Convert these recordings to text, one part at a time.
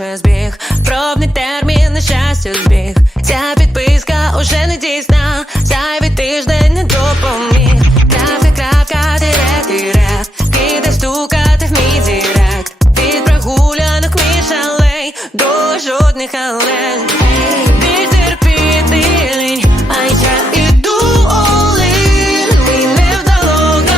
може збіг, пробний термін на щастя збіг. Ця підписка уже не дійсна, зайвий тиждень не допоміг. Крапка, крапка, директ, директ кидай стукати в мій директ. Від прогулянок між алей до жодних алей.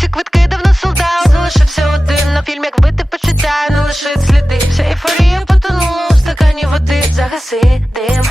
Усі квитки давно солдат залишився один на фільм, як вбити почуття, не лишить сліди. Вся ейфорія потонула в стакані води. Загаси дим.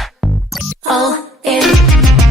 All in.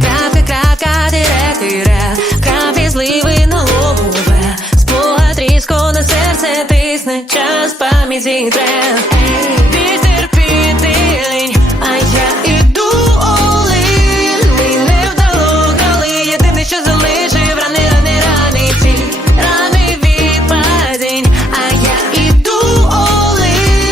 Крапка, крапка, тире, тире, краплі зливи на лобове. Спога тріско на серце тисне, час пам'ять зітре.